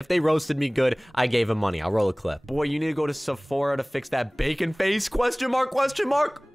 If they roasted me good, I gave him money. I'll roll a clip. Boy, you need to go to Sephora to fix that bacon face? Question mark, question mark.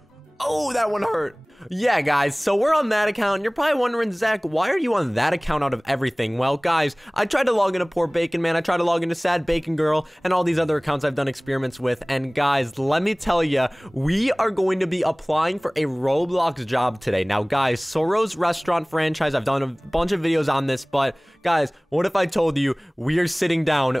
Oh, that one hurt. Yeah, guys, so we're on that account, you're probably wondering, Zach, why are you on that account out of everything? Well, guys, I tried to log into Poor Bacon Man, I tried to log into Sad Bacon Girl, and all these other accounts I've done experiments with, and guys, let me tell you, we are going to be applying for a Roblox job today. Now, guys, Soros Restaurant franchise, I've done a bunch of videos on this, but guys, what if I told you we are sitting down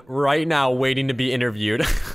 right now waiting to be interviewed?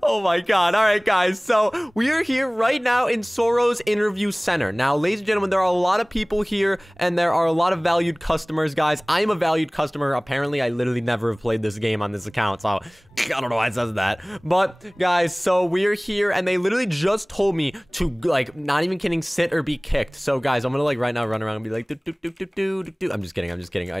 Oh my god. All right, guys. So we are here right now in Soros Interview Center. Now, ladies and gentlemen, there are a lot of people here and there are a lot of valued customers, guys. I am a valued customer. Apparently, I literally never have played this game on this account. So I don't know why it says that. But guys, so we're here and they literally just told me to like, not even kidding, sit or be kicked. So guys, I'm gonna like right now run around and be like. I'm just kidding. I'm just kidding. I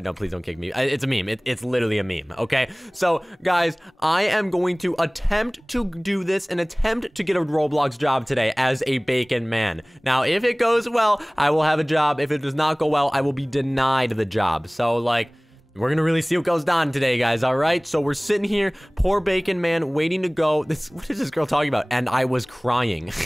know, please don't kick me. It's a meme. It, it's literally a meme. Okay. So guys, I am going to attempt to do this and attempt to get a Roblox job today as a bacon man. Now, if it goes well, I will have a job. If it does not go well, I will be denied the job. So like, we're gonna really see what goes down today, guys, all right? So we're sitting here, poor bacon man, waiting to go. This, what is this girl talking about? And I was crying.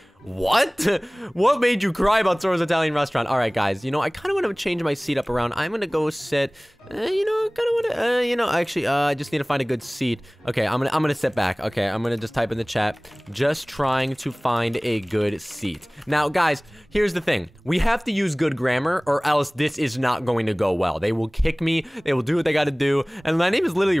What? what made you cry about Soro's Italian restaurant? All right, guys, you know, I kind of want to change my seat up around. I'm going to go sit, uh, you know, I kind of want to, uh, you know, actually, uh, I just need to find a good seat. Okay, I'm to, I'm to sit back. Okay, I'm to just type in the chat, just trying to find a good seat. Now, guys, here's the thing. We have to use good grammar or else this is not going to go well. They will kick me. They will do what they got to do. And my name is literally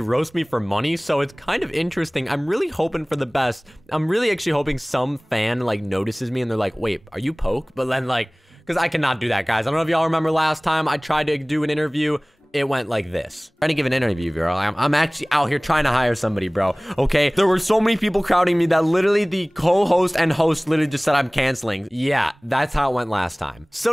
roast me for money. So it's kind of interesting. I'm really hoping for the best. I'm really actually hoping some fan like notices notices me and they're like, wait, are you Poke? But then like, because I cannot do that, guys. I don't know if y'all remember last time I tried to do an interview. It went like this. Trying to give an interview, bro. I'm, I'm actually out here trying to hire somebody, bro. Okay? There were so many people crowding me that literally the co-host and host literally just said I'm canceling. Yeah, that's how it went last time. So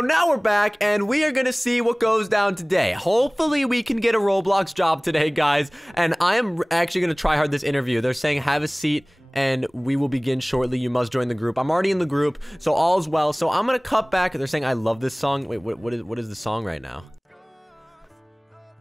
now we're back and we are gonna see what goes down today. Hopefully we can get a Roblox job today, guys. And I am actually gonna try hard this interview. They're saying have a seat and we will begin shortly. You must join the group. I'm already in the group, so all's well. So I'm gonna cut back. They're saying I love this song. Wait, what, what is what is the song right now?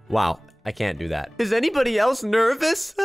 Wow, I can't do that. Is anybody else nervous?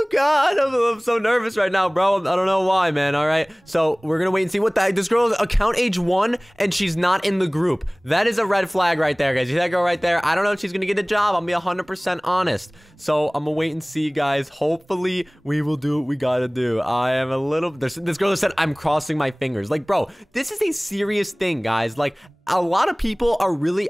Oh, God, I'm, I'm, so nervous right now, bro. I don't know why, man, all right? So we're gonna wait and see what that, this girl, is account age one, and she's not in the group. That is a red flag right there, guys. You see that girl right there? I don't know if she's gonna get a job. Gonna be 100% honest. So I'm gonna wait and see, guys. Hopefully, we will do what we gotta do. I am a little, this girl said, I'm crossing my fingers. Like, bro, this is a serious thing, guys. Like, a lot of people are really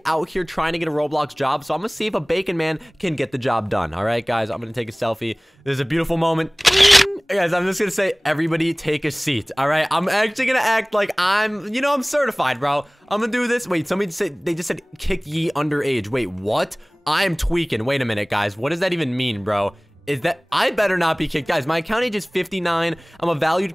out here trying to get a Roblox job, so I'm gonna see if a bacon man can get the job done. All right, guys, I'm gonna take a selfie. This is a beautiful moment. guys, I'm just gonna say, everybody take a seat. All right, I'm actually gonna act like I'm, you know, I'm certified, bro. I'm gonna do this. Wait, somebody said, they just said kick ye underage. Wait, what? I'm tweaking. Wait a minute, guys. What does that even mean, bro? is that I better not be kicked. Guys, my account age is 59. I'm a valued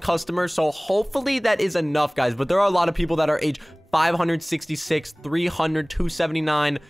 customer, so hopefully that is enough, guys. But there are a lot of people that are age 566, 300, 279.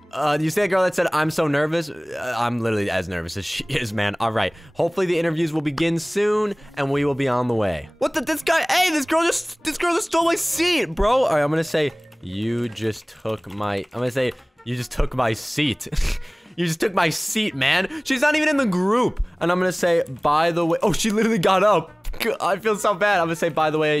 Uh, you see that girl that said, I'm so nervous? Uh, I'm literally as nervous as she is, man. All right. Hopefully the interviews will begin soon and we will be on the way. What the, this guy, hey, this girl just, this girl just stole my seat, bro. All right, I'm gonna say, you just took my, I'm gonna say, you just took my seat. you just took my seat, man. She's not even in the group. And I'm gonna say, by the way, oh, she literally got up. I feel so bad. I'm gonna say, by the way,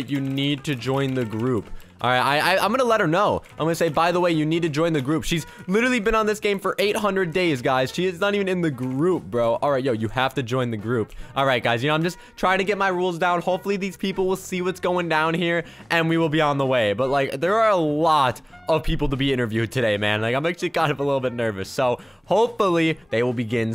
you need to join the group. All right, I, I, am gonna let her know. I'm gonna say, by the way, you need to join the group. She's literally been on this game for 800 days, guys. She is not even in the group, bro. All right, yo, you have to join the group. All right, guys, you know, I'm just trying to get my rules down. Hopefully, these people will see what's going down here, and we will be on the way. But, like, there are a lot of people to be interviewed today, man. Like, I'm actually kind of a little bit nervous. So, hopefully, they will begin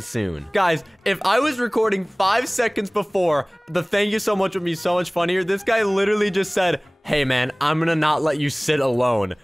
soon. Guys, if I was recording five seconds before, the thank you so much would be so much funnier. This guy literally just said, hey man, I'm gonna not let you sit alone.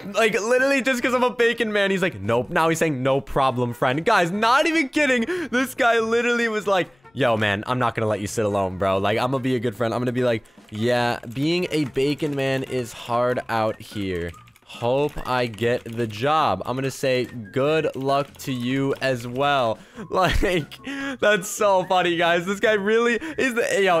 Like, literally, just because I'm a bacon man, he's like, nope. Now he's saying, no problem, friend. Guys, not even kidding. This guy literally was like, yo, man, I'm not gonna let you sit alone, bro. Like, I'm gonna be a good friend. I'm gonna be like, yeah, being a bacon man is hard out here. Hope I get the job. I'm gonna say good luck to you as well. Like, that's so funny, guys. This guy really is the, yo,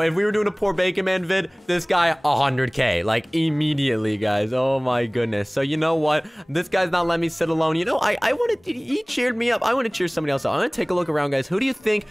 if we were doing a poor Bacon Man vid, this guy 100k, like immediately, guys. Oh my goodness. So you know what? This guy's not letting me sit alone. You know, I, I want to, he cheered me up. I want to cheer somebody else up. I'm gonna take a look around, guys. Who do you think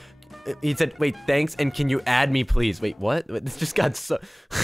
he said, wait, thanks, and can you add me, please? Wait, what? This just got so...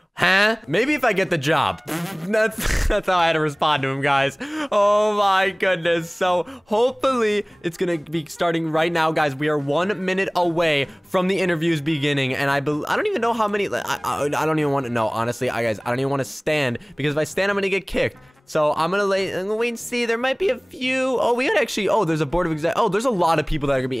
Huh? Maybe if I get the job. that's that's how I had to respond to him, guys. Oh my goodness. So hopefully it's gonna be starting right now, guys. We are one minute away from the interviews beginning, and I I don't even know how many. I, I, I don't even want to know. Honestly, I guys, I don't even want to stand because if I stand, I'm gonna get kicked. So I'm gonna, lay, I'm gonna wait and see. There might be a few. Oh, we got actually. Oh, there's a board of exec. Oh, there's a lot of people that are gonna be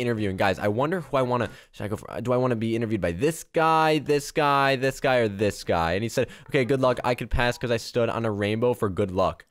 interviewing, guys. I wonder who I want to. Should I go for? Uh, do I want to be interviewed by this guy, this guy, this guy, or this guy? And he said, "Okay, good luck. I could pass because I stood on a rainbow for good luck."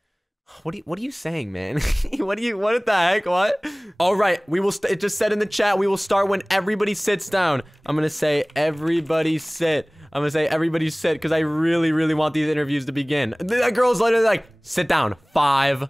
What are you, what are you saying, man? what are you, what the heck? What? All right, we will, it just said in the chat, we will start when everybody sits down. I'm gonna say, everybody sit. I'm gonna say everybody sit because I really, really want these interviews to begin. That girl's literally like, sit down. Five,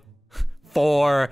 four,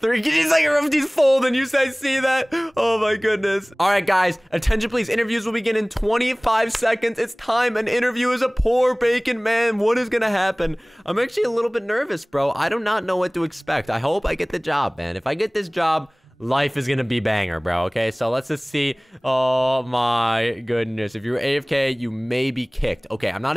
three. She's like, these full. and you say, see that? Oh my goodness. All right, guys, attention please. Interviews will begin in 25 seconds. It's time. An interview is a poor bacon man. What is gonna happen? I'm actually a little bit nervous, bro. I do not know what to expect. I hope I get the job, man. If I get this job, life is gonna be banger, bro. Okay, so let's just see. Oh my goodness. If you're AFK, you may be kicked. Okay, I'm not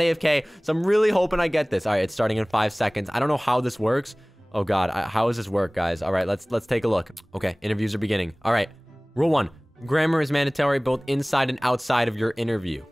AFK, so I'm really hoping I get this. All right, it's starting in five seconds. I don't know how this works. Oh god, I, how does this work, guys? All right, let's let's take a look. Okay, interviews are beginning. All right, rule one: grammar is mandatory both inside and outside of your interview.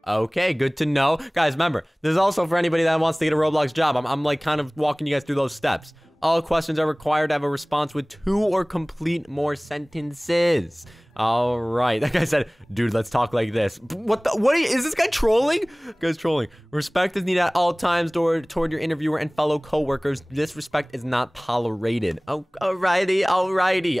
Okay, good to know. Guys, remember, this is also for anybody that wants to get a Roblox job. I'm, I'm like kind of walking you guys through those steps. All questions are required to have a response with two or complete more sentences. All right. That guy said, dude, let's talk like this. What the? What you, is this guy trolling? Guy's trolling. Respect is needed at all times toward, toward your interviewer and fellow coworkers. Disrespect is not tolerated. Oh, alrighty, alrighty,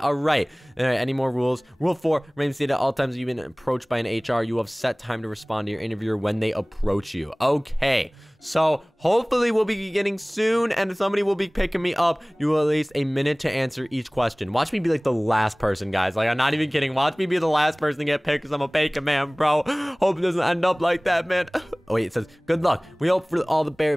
all right. All right. Any more rules? Rule four, remains needed at all times you've been approached by an HR. You have set time to respond to your interviewer when they approach you. Okay. So hopefully we'll be getting soon and somebody will be picking me up. You at least a minute to answer each question. Watch me be like the last person, guys. Like, I'm not even kidding. Watch me be the last person to get picked because I'm a bacon man, bro. Hope it doesn't end up like that, man. oh, wait, it says, good luck. We hope for all the very,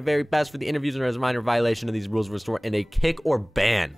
very best for the interviews and as a minor violation of these rules restore in a kick or ban.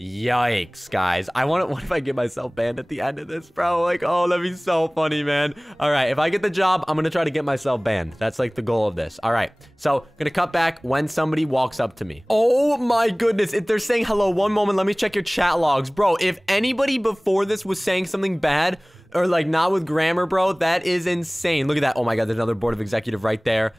Yikes, guys. I want to, what if I get myself banned at the end of this, bro? Like, oh, that'd be so funny, man. All right, if I get the job, I'm going to try to get myself banned. That's like the goal of this. All right, so gonna cut back when somebody walks up to me. Oh my goodness, if they're saying hello, one moment, let me check your chat logs. Bro, if anybody before this was saying something bad, or like not with grammar, bro, that is insane. Look at that. Oh my God, there's another board of executive right there.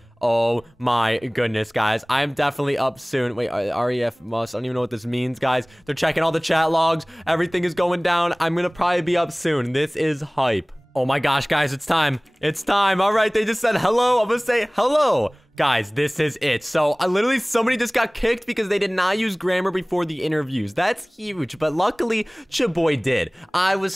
Oh my goodness, guys. I'm definitely up soon. Wait, uh, REF must. I don't even know what this means, guys. They're checking all the chat logs. Everything is going down. I'm gonna probably be up soon. This is hype. Oh my gosh, guys, it's time. It's time. All right, they just said hello. I'm gonna say hello. Guys, this is it. So, I literally, somebody just got kicked because they did not use grammar before the interviews. That's huge, but luckily, Chaboy did. I was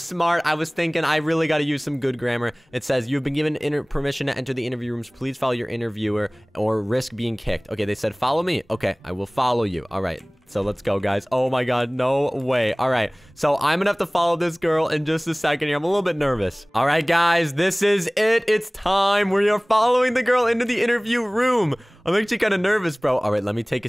smart. I was thinking I really got to use some good grammar. It says, you've been given permission to enter the interview rooms. Please follow your interviewer or risk being kicked. Okay, they said, follow me. Okay, I will follow you. All right. So let's go, guys. Oh my god, no way. All right, so I'm gonna have to follow this girl in just a second here. I'm a little bit nervous. All right, guys, this is it. It's time. We are following the girl into the interview room. I'm actually kind of nervous, bro. All right, let me take a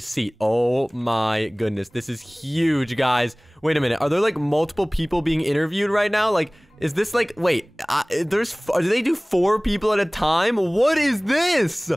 seat. Oh my goodness, this is huge, guys. Wait a minute. Are there like multiple people being interviewed right now? Like, is this like, wait, uh, there's, do they do four people at a time? What is this?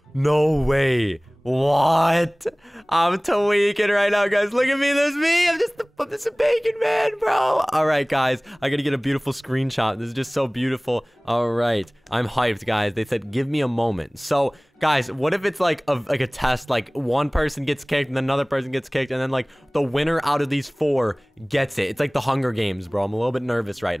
No way. What? I'm tweaking right now, guys. Look at me. There's me. I'm just, I'm just a bacon man, bro. All right, guys. I got to get a beautiful screenshot. This is just so beautiful. All right. I'm hyped, guys. They said, give me a moment. So, guys, what if it's like a, like a test? Like one person gets kicked and another person gets kicked. And then like the winner out of these four gets it. It's like the Hunger Games, bro. I'm a little bit nervous right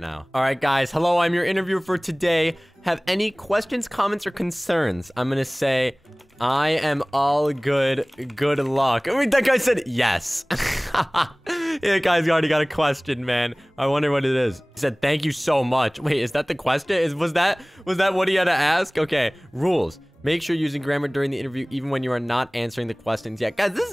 now. All right, guys. Hello. I'm your interviewer for today. Have any questions, comments, or concerns? I'm going to say... I am all good. Good luck. I mean, that guy said yes. yeah, guy's already got a question, man. I wonder what it is. He said, thank you so much. Wait, is that the question? Is Was that was that what he had to ask? Okay, rules. Make sure you're using grammar during the interview, even when you are not answering the questions. yet. guys, this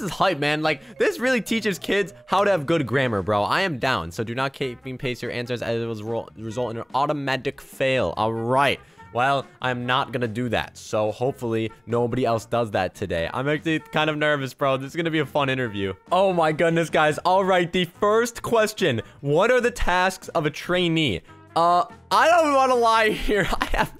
is hype, man. Like, this really teaches kids how to have good grammar, bro. I am down. So do not copy and paste your answers as it will result in an automatic fail. All right. Well, I'm not gonna do that. So hopefully nobody else does that today. I'm actually kind of nervous, bro. This is gonna be a fun interview. Oh my goodness, guys. All right, the first question. What are the tasks of a trainee? Uh, I don't want to lie here. I have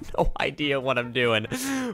no idea what I'm doing.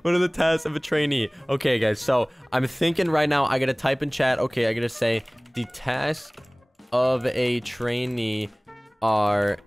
What are the tasks of a trainee? Okay, guys. So I'm thinking right now. I gotta type in chat. Okay, I gotta say the tasks of a trainee are,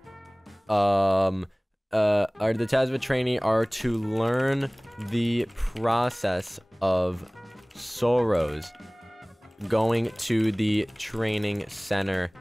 um, uh, are the tasks of a trainee are to learn the process of Soros. Going to the training center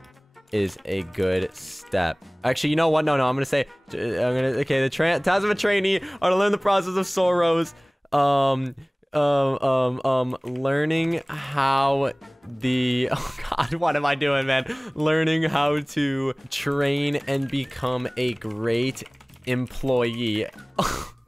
is a good step. Actually, you know what? No, no, I'm gonna say, I'm gonna, okay, the of a trainee are to learn the process of Soros. Um, um, um, um, learning how the, oh god, what am I doing, man? Learning how to train and become a great employee.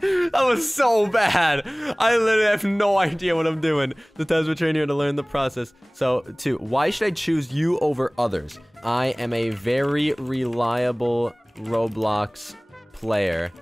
that was so bad. I literally have no idea what I'm doing. The test for training to learn the process. So, two, why should I choose you over others? I am a very reliable Roblox player.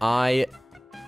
I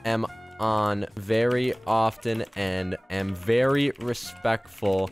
am on very often and am very respectful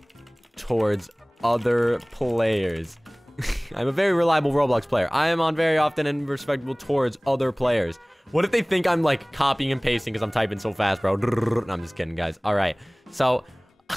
towards other players. I'm a very reliable Roblox player. I am on very often and respectful towards other players. What if they think I'm like copying and pasting because I'm typing so fast, bro? No, I'm just kidding, guys. All right. So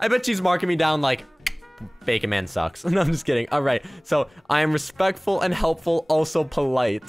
I bet she's marking me down like Bacon Man sucks. no, I'm just kidding. All right. So I am respectful and helpful, also polite.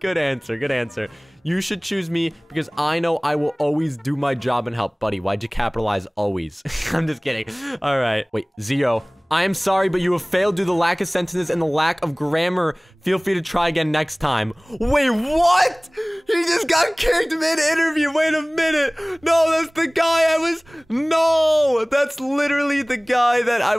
good answer. Good answer. You should choose me because I know I will always do my job and help. Buddy, why'd you capitalize always? I'm just kidding. All right. Wait, Zio. I am sorry, but you have failed due to the lack of sentences and the lack of grammar. Feel free to try again next time. Wait, what? He just got kicked mid-interview. Wait a minute. No, that's the guy I was... No, that's literally the guy that I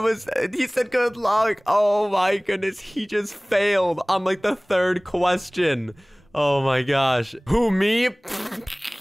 was... He said good luck. Oh my goodness, he just failed on like the third question. Oh my gosh. Who, me?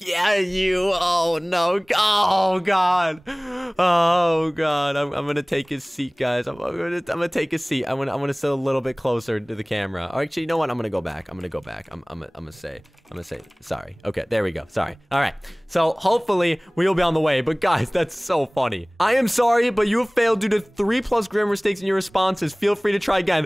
yeah, you. Oh, no. Oh, God. Oh, God. I'm, I'm going to take his seat, guys. I'm, I'm going to take his seat. I'm going to I'm gonna sit a little bit closer to the camera. Or actually, you know what? I'm going to go back. I'm going to go back. I'm, I'm, I'm going to say, I'm going to say, sorry. Okay, there we go. Sorry. All right. So hopefully we will be on the way. But guys, that's so funny. I am sorry, but you have failed due to three plus grammar mistakes in your responses. Feel free to try again.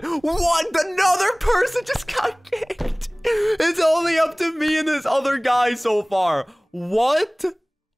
What? Another person just got kicked. Only up to me and this other guy so far. What?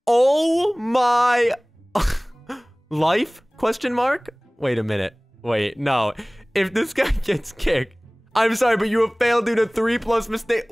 Oh my life? Question mark? Wait a minute. Wait, no. If this guy gets kicked, I'm sorry, but you have failed due to three plus mistake.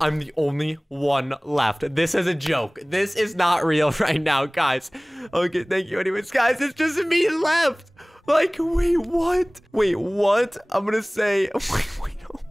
I'm the only one left. This is a joke. This is not real right now, guys. Okay, thank you. Anyways, guys, it's just me left. Like, wait, what? Wait, what? I'm gonna say, wait, wait, oh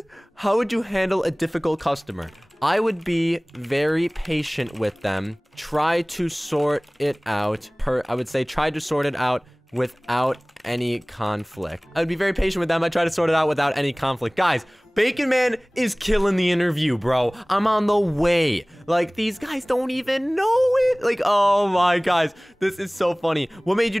How would you handle a difficult customer? I would be very patient with them. Try to sort it out. Per, I would say try to sort it out without any conflict. I would be very patient with them. I try to sort it out without any conflict. Guys, Bacon Man is killing the interview, bro. I'm on the way. Like, these guys don't even know it. Like, oh my guys, this is so funny. What made you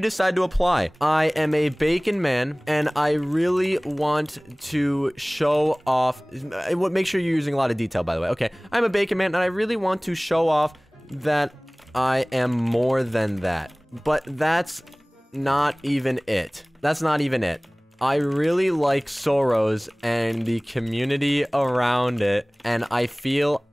decide to apply? I am a Bacon Man, and I really want to show off. Eh, make sure you're using a lot of detail, by the way. Okay, I'm a Bacon Man, and I really want to show off that I am more than that. But that's not even it. That's not even it. I really like Soros and the community around it, and I feel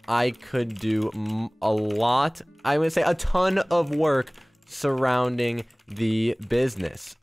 I could do a lot, I would say a ton of work surrounding the business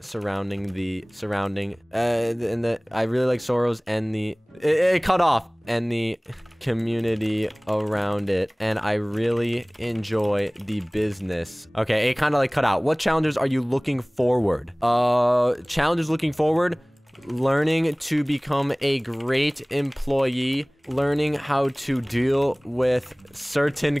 surrounding the surrounding uh and the I really like Soros and the it, it cut off and the community around it and I really enjoy the business. Okay, it kind of like cut out. What challenges are you looking forward? Uh challenges looking forward learning to become a great employee, learning how to deal with certain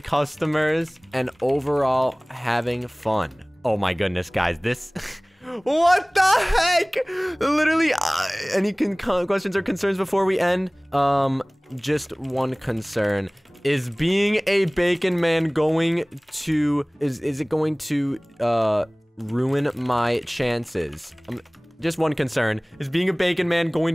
customers, and overall having fun. Oh my goodness, guys, this What the heck? Literally, uh, any questions or concerns before we end? Um, just one concern. Is being a bacon man going to, is, is it going to, uh, ruin my chances? Um, just one concern. Is being a bacon man going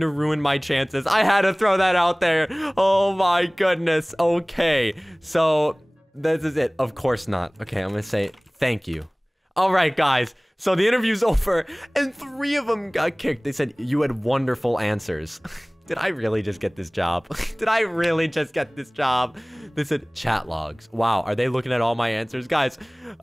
to ruin my chances? I had to throw that out there. Oh my goodness. Okay. So, this is it. Of course not. Okay, I'm gonna say thank you. All right, guys. So the interview's over, and three of them got kicked. They said, you had wonderful answers. Did I really just get this job? Did I really just get this job? They said chat logs. Wow, are they looking at all my answers? Guys,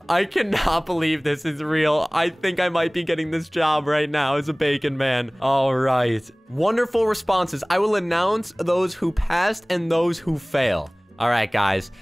I cannot believe this is real. I think I might be getting this job right now as a bacon man. All right. Wonderful responses. I will announce those who passed and those who fail. All right, guys.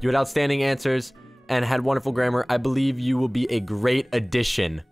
You had outstanding answers and had wonderful grammar. I believe you will be a great addition.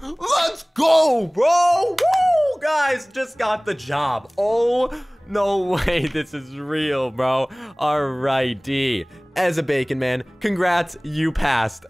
Let's go, bro! Woo! Guys, just got the job. Oh, no way this is real, bro. Alrighty. As a bacon man, congrats, you passed.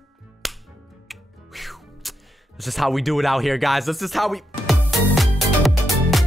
Whew. This is how we do it out here, guys. This is how we...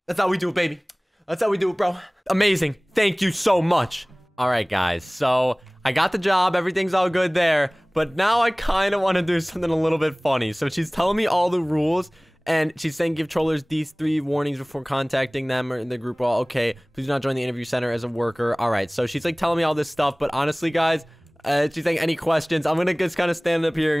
That's how we do it, baby. That's how we do it, bro. Amazing. Thank you so much. All right, guys. So I got the job. Everything's all good there. But now I kind of want to do something a little bit funny. So she's telling me all the rules. And she's saying give trollers these three warnings before contacting them or in the group Well, Okay, please do not join the interview center as a worker. All right, so she's like telling me all this stuff. But honestly, guys, uh, she's saying any questions. I'm going to just kind of stand up here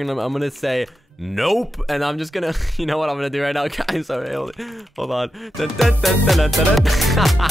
and I'm, I'm going to say nope. And I'm just going to, you know what I'm going to do right now, guys? Hold, hold on.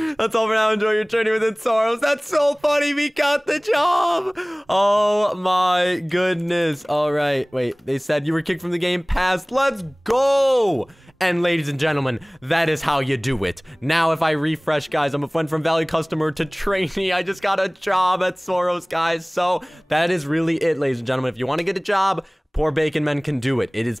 That's all for now. Enjoy your journey within Soros. That's so funny. We got the job. Oh my goodness. All right. Wait, they said you were kicked from the game. Passed. Let's go. And ladies and gentlemen, that is how you do it. Now, if I refresh, guys, I'm a friend from Valley customer to trainee. I just got a job at Soros, guys. So that is really it, ladies and gentlemen. If you want to get a job, Poor Bacon Men can do it. It is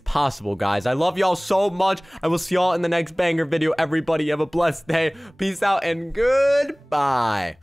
possible, guys. I love y'all so much. I will see y'all in the next banger video. Everybody have a blessed day. Peace out and goodbye.